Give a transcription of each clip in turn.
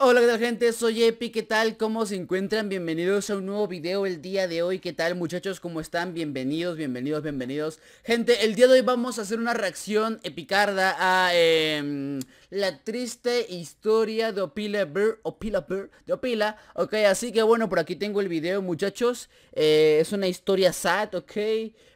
Hola, ¿qué tal gente? Soy Epi, ¿qué tal? ¿Cómo se encuentran? Bienvenidos a un nuevo video el día de hoy ¿Qué tal muchachos? ¿Cómo están? Bienvenidos, bienvenidos, bienvenidos Gente, el día de hoy vamos a hacer una reacción epicarda a eh, la triste historia de Opila Bird Opila Bird, de Opila Ok, así que bueno, por aquí tengo el video muchachos eh, Es una historia sad, ok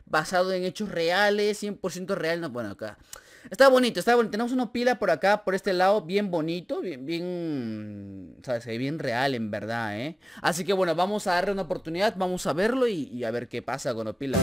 Basado en hechos reales, 100% real No, bueno, acá Está bonito, está bonito. Tenemos una pila por acá, por este lado, bien bonito, bien, bien, ¿sabes? Bien real, en verdad, ¿eh? Así que bueno, vamos a darle una oportunidad, vamos a verlo y, a ver qué pasa con Opila.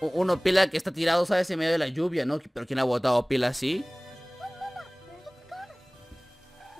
Un Opila que está tirado, ¿sabes? En medio de la lluvia, ¿no? Pero ¿quién ha botado Opila así?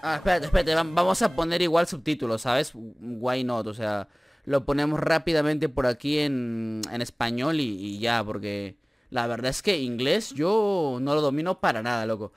Ah, espérate, espérate, vamos a poner igual subtítulos, ¿sabes? Why not, o sea lo ponemos rápidamente por aquí en, en español y, ya, porque la verdad es que inglés yo no lo domino para nada, loco.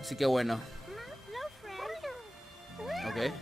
Así que bueno. Ok.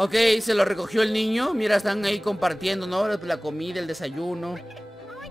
Ok, se lo recogió el niño. Mira, están ahí compartiendo, ¿no? La comida, el desayuno.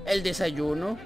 El desayuno.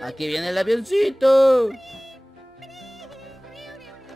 Aquí viene el avioncito.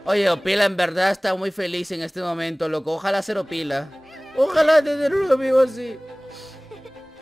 Oye, Opila en verdad está muy feliz en este momento, loco. Ojalá ser Opila. Ojalá tener un amigo así.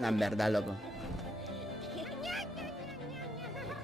En verdad, loco.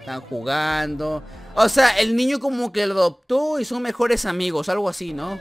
Están jugando. O sea, el niño como que lo adoptó y son mejores amigos, algo así, ¿no?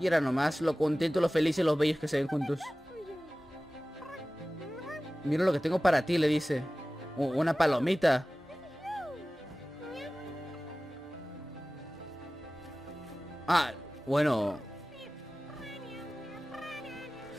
Y era nomás lo contento, lo felices, los bellos que se ven juntos. Mira lo que tengo para ti, le dice. Una palomita. Bueno.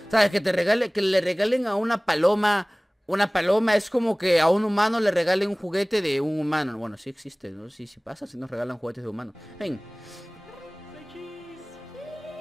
¿Sabes? Que te regale, que le regalen a una paloma. Una paloma es como que a un humano le regalen un juguete de un humano. Bueno, sí existe, ¿no? Sí, sí pasa, si nos regalan juguetes de humanos. Ven.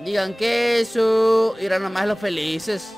Digan que eso. Irán nomás los felices.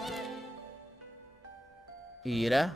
Mira.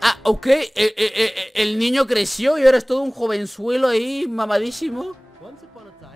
Ah, ok. Eh, eh, eh, el niño creció y ahora es todo un jovenzuelo ahí, mamadísimo.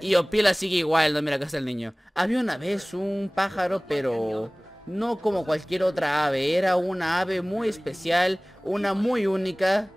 Y Opila sigue igual, no mira acá está el niño. Había una vez un pájaro pero no como cualquier otra ave. Era una ave muy especial, una muy única.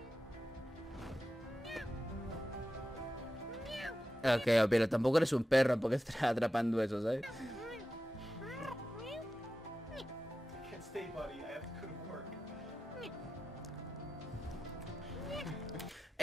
Ok, Opila, tampoco eres un perro porque estás atrapando eso, ¿sabes?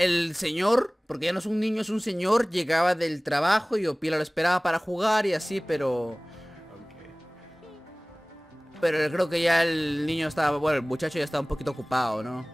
el señor, porque ya no es un niño, es un señor, llegaba del trabajo y Opila lo esperaba para jugar y así, pero... Pero creo que ya el niño estaba, bueno, el muchacho ya estaba un poquito ocupado, ¿no?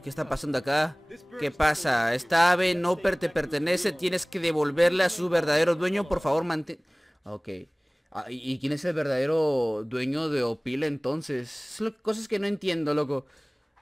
¿Qué está pasando acá? ¿Qué pasa? Esta ave no te pertenece, tienes que devolverle a su verdadero dueño, por favor mantén... Ok. Ah, ¿Y quién es el verdadero dueño de Opila entonces? Son cosas que no entiendo, loco.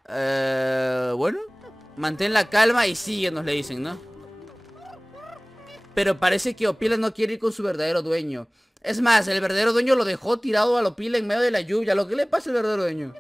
Eh, bueno, mantén la calma y síguenos, le dicen, ¿no? Pero parece que Opila no quiere ir con su verdadero dueño. Es más, el verdadero dueño lo dejó tirado a Opila en medio de la lluvia. ¿Lo que le pasa al verdadero dueño?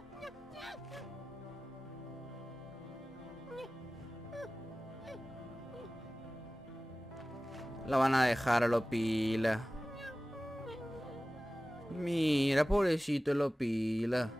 La van a dejar a Lopila. Mira, pobrecito Lopila.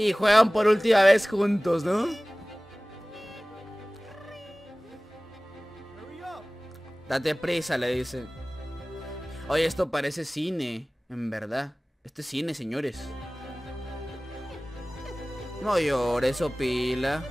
Y juegan por última vez juntos, ¿no? Date prisa, le dicen. Oye, esto parece cine, en verdad. Este es cine, señores. No llores, pila.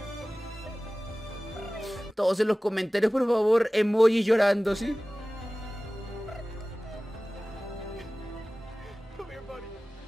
Todos en los comentarios, por favor, emoji llorando, ¿sí?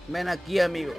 Ven aquí, amigo.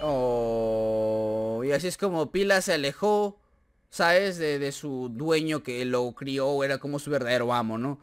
Oh, y así es como Pila se alejó, ¿sabes? De, su dueño que lo crió, era como su verdadero amo, ¿no?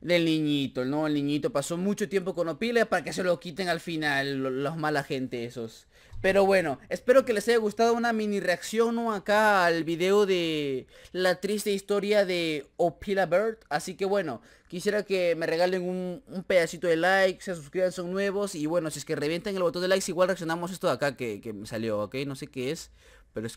Del niñito, ¿no? El niñito pasó mucho tiempo con Opila para que se lo quiten al final, los mala gente esos. Pero bueno, espero que les haya gustado una mini reacción acá al video de la triste historia de Opila Bird. Así que bueno, quisiera que me regalen un, pedacito de like, se suscriban, son nuevos. Y bueno, si es que revientan el botón de likes, igual reaccionamos esto de acá que, que me salió, ¿ok? No sé qué es. pero es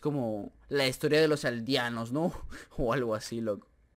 como la historia de los aldeanos, ¿no? o algo así, loco.